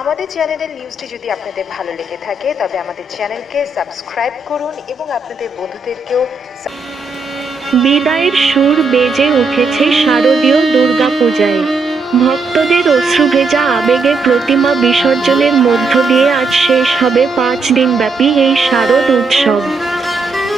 আমাদের চ্যানেলের নিউজটি যদি আপনাদের ভালো লেগে থাকে, তবে আমাদের চ্যানেলকে সাবস্ক্রাইব করুন এবং আপনাদের বন্ধুদেরকেও বিদায়ের সুর বেজে উঠেছে শারদীয় দুর্গাপূজায়। ভক্তদের অশ্রুভেজা আবেগে প্রতিমা বিসর্জনের মধ্য দিয়ে আজ শেষ হবে পাঁচ দিনব্যাপী এই শারদ উৎসব।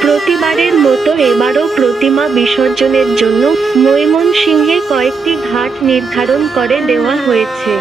প্রতিবারের মতো এবারও প্রতিমা বিসর্জনের জন্য ময়মনসিংহে কয়েকটি ঘাট নির্ধারণ করে দেওয়া হয়েছে।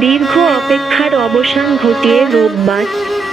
দীর্ঘ অপেক্ষার অবসান ঘটিয়ে রোববার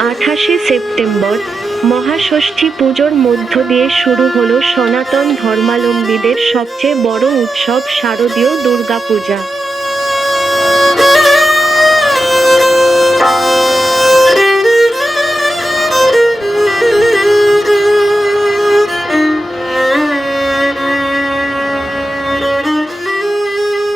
আঠাশে সেপ্টেম্বর মহাষষ্ঠী পুজোর মধ্য দিয়ে শুরু হলো সনাতন ধর্মালম্বীদের সবচেয়ে বড় উৎসব শারদীয় দুর্গাপূজা।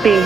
মণ্ডপে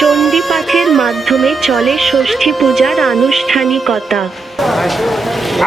চণ্ডীপাঠের মাধ্যমে চলে ষষ্ঠী পূজার আনুষ্ঠানিকতা।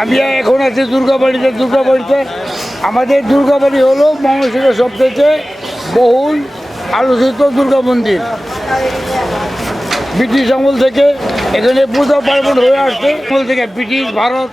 আমি এখন আছি দুর্গাবাড়িতে দুর্গাবাড়িতে। আমাদের দুর্গাবাড়ি হলো মহাশিবের সবথেকে বহুল আলোচিত দুর্গা মন্দির। ব্রিটিশ আমল থেকে এখানে পূজা পার্বণ হয়ে আসছে। আমল থেকে ব্রিটিশ, ভারত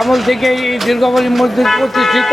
আমল থেকে এই দুর্গাবাড়ি মন্দির প্রতিষ্ঠিত।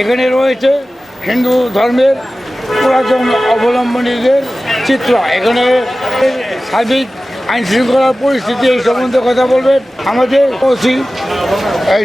এখানে রয়েছে হিন্দু ধর্মের পুরাতন অবলম্বনীদের চিত্র। এখানে সার্বিক আইন শৃঙ্খলার পরিস্থিতি এই সম্বন্ধে কথা বলবেন আমাদের ওসি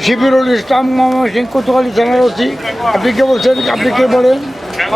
শিবিরুল ইসলাম মোহাম্মদ সিং কোতোয়ালি থানার ওসি। আপনি কে বলছেন? আপনি কে বলেন?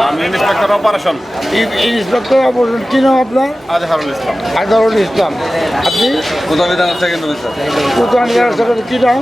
আমি ইন্সপেক্টর অপারেশন। Inspector operation. কী নাম আপনার? আজহারুল ইসলাম। আজহারুল ইসলাম। আপনি? সেকেন্ড অফিসার কোতোয়ালি থানার কী নাম।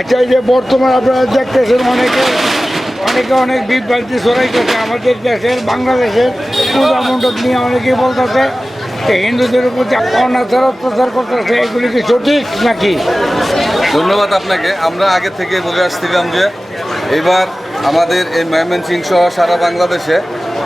আচ্ছা এই যে বর্তমান আপনারা দেখতেছেন অনেকে অনেকে অনেক বিভ্রান্তি ছড়াইতেছে আমাদের দেশের, বাংলাদেশের পূজা মণ্ডপ নিয়ে অনেকেই বলতেছে হিন্দুদের উপর যে অনাচার, অত্যাচার করতেছে, এগুলি কি সঠিক নাকি? ধন্যবাদ আপনাকে। আমরা আগে থেকে বলে আসছিলাম যে এবার আমাদের এই ময়মনসিংহ সহ সারা বাংলাদেশে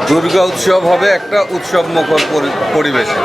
দুর্গা উৎসব হবে একটা উৎসব মুখর পরি- পরিবেশে।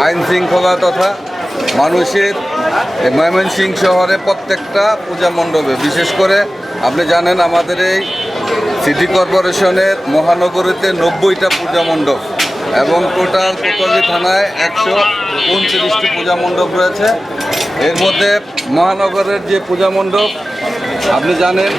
আইন শৃঙ্খলা তথা মানুষের এই ময়মনসিংহ শহরে প্রত্যেকটা পূজা মণ্ডপে, বিশেষ করে আপনি জানেন আমাদের এই সিটি কর্পোরেশনের মহানগরীতে নব্বইটা পূজা মণ্ডপ এবং টোটাল কোতোয়ালি থানায় একশো উনত্রিশটি পূজা মণ্ডপ রয়েছে। এর মধ্যে মহানগরের যে পূজা মণ্ডপ, আপনি জানেন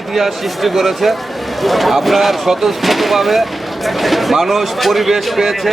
ইতিহাস সৃষ্টি করেছে। আপনার স্বতঃস্ফূর্তভাবে মানুষ পরিবেশ পেয়েছে।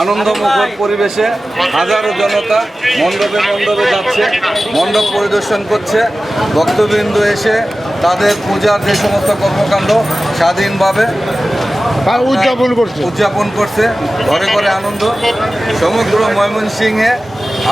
আনন্দমুখর পরিবেশে হাজারো জনতা মণ্ডপে মণ্ডপে যাচ্ছে মণ্ডপ পরিদর্শন করছে ভক্তবৃন্দ এসে তাদের পূজার যে সমস্ত কর্মকাণ্ড স্বাধীনভাবে উদযাপন করছে। উদযাপন করছে ঘরে ঘরে আনন্দ। সমগ্র ময়মনসিংহে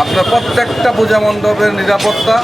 আপনার প্রত্যেকটা পূজা মণ্ডপের নিরাপত্তা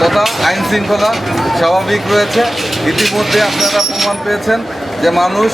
তথা আইন শৃঙ্খলা স্বাভাবিক রয়েছে। ইতিমধ্যে আপনারা প্রমাণ পেয়েছেন যে মানুষ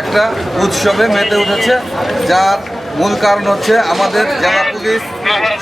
একটা উৎসবে মেতে উঠেছে যার মূল কারণ হচ্ছে আমাদের জেলা পুলিশ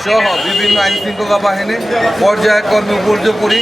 সহ বিভিন্ন আইন শৃঙ্খলা বাহিনী, পর্যায়ক্রমে উপর্যপরি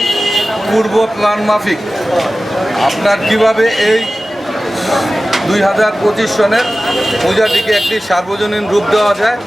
পূর্ব প্ল্যান মাফিক। আপনার কীভাবে এই দুই হাজার পঁচিশ সনের পূজাটিকে একটি সার্বজনীন রূপ দেওয়া যায়,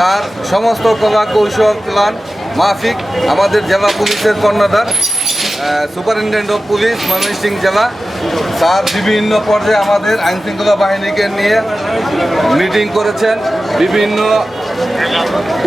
তার সমস্ত কলা কৌশল প্ল্যান মাফিক আমাদের জেলা পুলিশের কর্ণধার সুপারিনটেন্ডেন্ট অফ পুলিশ ময়মনসিংহ জেলা। তার বিভিন্ন পর্যায়ে আমাদের আইন শৃঙ্খলা বাহিনীকে নিয়ে মিটিং করেছেন। বিভিন্ন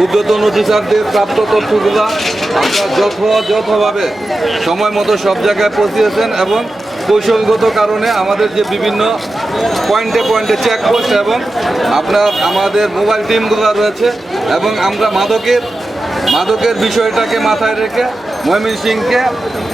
উদ্যতন অফিসারদের প্রাপ্ত তথ্যগুলো আমরা যথাযথভাবে সময় মতো সব জায়গায় পৌঁছিয়েছেন এবং কৌশলগত কারণে আমাদের যে বিভিন্ন পয়েন্টে পয়েন্টে চেকপোস্ট এবং আপনার আমাদের মোবাইল টিমগুলো রয়েছে এবং আমরা মাদকের মাদকের বিষয়টাকে মাথায় রেখে ময়মনসিংহকে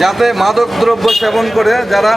যাতে মাদক দ্রব্য সেবন করে যারা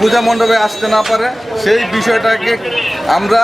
পূজা মণ্ডপে আসতে না পারে, সেই বিষয়টাকে আমরা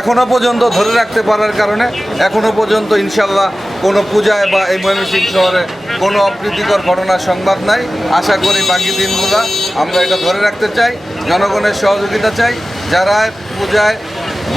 এখনও পর্যন্ত ধরে রাখতে পারার কারণে এখনও পর্যন্ত ইনশাল্লাহ কোনো পূজায় বা এই ময়মনসিংহ শহরে কোনো অপ্রীতিকর ঘটনার সংবাদ নাই। আশা করি বাকি দিনগুলো আমরা এটা ধরে রাখতে চাই, জনগণের সহযোগিতা চাই, যারা পূজায়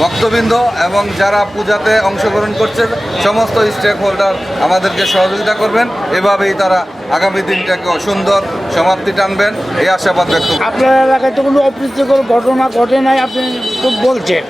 ভক্তবৃন্দ এবং যারা পূজাতে অংশগ্রহণ করছে সমস্ত স্টেক হোল্ডার আমাদেরকে সহযোগিতা করবেন। এভাবেই তারা আগামী দিনটাকে সুন্দর সমাপ্তি টানবেন। এই আশাবাদ ব্যক্ত আপনার এলাকায় তো কোনো অপ্রীতিকর ঘটনা ঘটে নাই আপনি খুব বলছেন।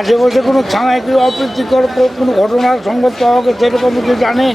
আশেপাশে কোনো থানায় কি অপ্রীতিকর কোনো ঘটনার সংবাদ পাওয়া গেছে এরকম কিছু জানেন?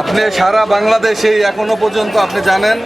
আপনি সারা বাংলাদেশেই এখনও পর্যন্ত আপনি জানেন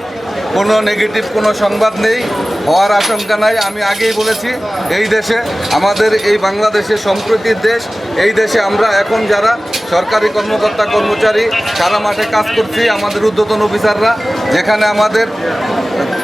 কোনো নেগেটিভ কোনো সংবাদ নেই। হওয়ার আশঙ্কা নাই। আমি আগেই বলেছি, এই দেশে, আমাদের এই বাংলাদেশে সম্প্রীতির দেশ, এই দেশে আমরা এখন যারা সরকারি কর্মকর্তা, কর্মচারী, সারা মাঠে কাজ করছি, আমাদের ঊর্ধ্বতন অফিসাররা, যেখানে আমাদের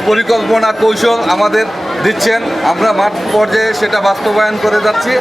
পরিকল্পনা, কৌশল আমাদের দিচ্ছেন, আমরা মাঠ পর্যায়ে সেটা বাস্তবায়ন করে যাচ্ছি।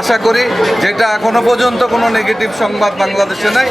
আশা করি যেটা এখনও পর্যন্ত কোনো নেগেটিভ সংবাদ বাংলাদেশে নেই,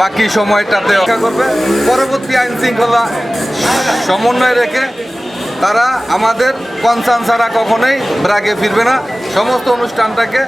বাকি সময়টাতে অপেক্ষা করবে। পরবর্তী আইন শৃঙ্খলা সমন্বয় রেখে তারা আমাদের কনসার্ন ছাড়া কখনোই ব্রাগে ফিরবে না। সমস্ত অনুষ্ঠানটাকে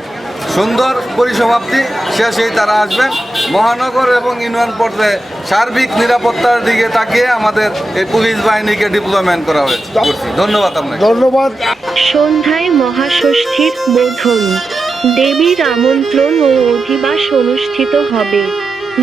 সুন্দর পরিসমাপ্তি শেষেই তারা আসবেন মহানগর এবং ইউনিয়ন পর্যায়ে সার্বিক নিরাপত্তার দিকে তাকিয়ে আমাদের এই পুলিশ বাহিনীকে ডিপ্লয়মেন্ট করা হয়েছে। ধন্যবাদ আপনাকে। ধন্যবাদ। সন্ধ্যায় মহাষষ্ঠীর বোধন। দেবীর আমন্ত্রণ ও অধিবাস অনুষ্ঠিত হবে।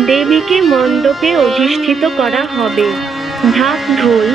দেবীকে মণ্ডপে অধিষ্ঠিত করা হবে। ঢাক ঢোল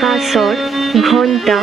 কাসর ঘণ্টা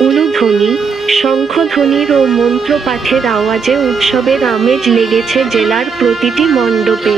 উলুধ্বনি শঙ্খধ্বনির ও মন্ত্রপাঠের আওয়াজে উৎসবের আমেজ লেগেছে জেলার প্রতিটি মণ্ডপে।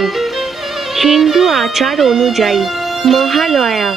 হিন্দু আচার অনুযায়ী মহালয়া,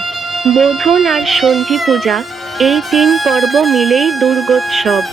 বোধন আর সন্ধি পূজা এই তিন পর্ব মিলেই দুর্গোৎসব।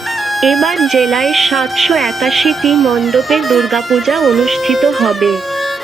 এবার জেলায় সাতশো একাশিটি মণ্ডপে দুর্গাপূজা অনুষ্ঠিত হবে।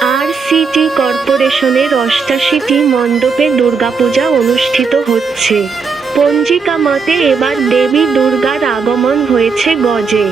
আর সিটি কর্পোরেশনের অষ্টাশিটি মণ্ডপে দুর্গাপূজা অনুষ্ঠিত হচ্ছে। পঞ্জিকা মতে এবার দেবী দুর্গার আগমন হয়েছে গজে।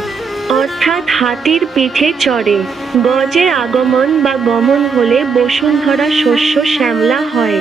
অর্থাৎ হাতির পিঠে চড়ে। গজে আগমন বা গমন হলে বসুন্ধরা শস্য শ্যামলা হয়।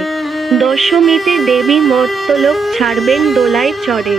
দশমীতে দেবী মর্তলোক ছাড়বেন দোলায় চড়ে।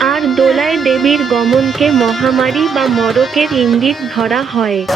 আর দোলায় দেবীর গমনকে মহামারী বা মরকের ইঙ্গিত ধরা হয়।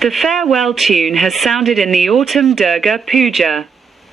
The farewell tune has sounded in the Autumn Durga Puja.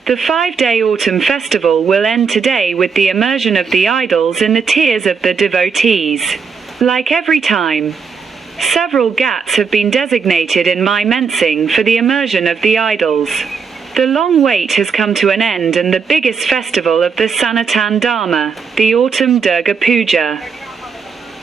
The five day autumn festival will end today with the immersion of the idols in the tears of the devotees. Like every time, several ghats have been designated in my mensing for the immersion of the idols. The long wait has come to an end, and the biggest festival of the Sanatan Dharma, the Autumn Durga Puja,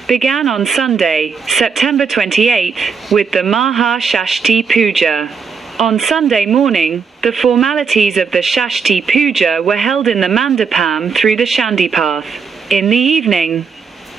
began on Sunday, September 28th, with the Maha Shashti Puja. On Sunday morning, the formalities of the Shashti Puja were held in the Mandapam through the Shandi path. In the evening,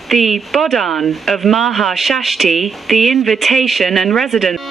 the Bodhan of Maha Shashti, the invitation and residence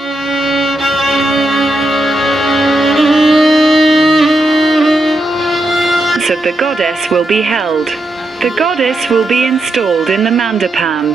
of the goddess will be held. The goddess will be installed in the mandapam.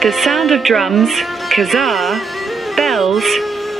The sound of drums, kazar, bells,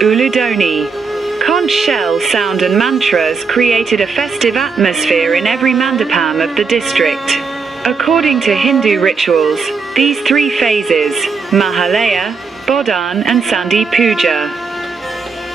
uludoni, conch shell sound and mantras created a festive atmosphere in every mandapam of the district. According to Hindu rituals, these three phases, Mahalaya, Bodhan and Sandi Puja,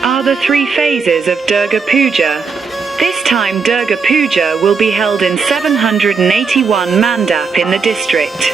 are the three phases of Durga Puja. This time Durga Puja will be held in 781 Mandap in the district.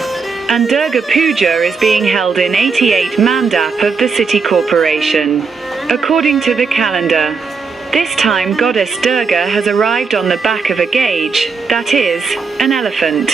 And Durga Puja is being held in 88 Mandap of the city corporation. According to the calendar, this time Goddess Durga has arrived on the back of a gauge, that is, an elephant.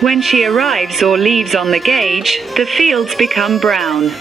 When she arrives or leaves on the gauge, the fields become brown.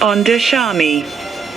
On Dashami,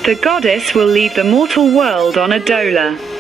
the goddess will leave the mortal world on a dola.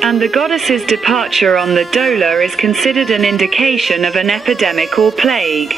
And the goddess's departure on the dola is considered an indication of an epidemic or plague.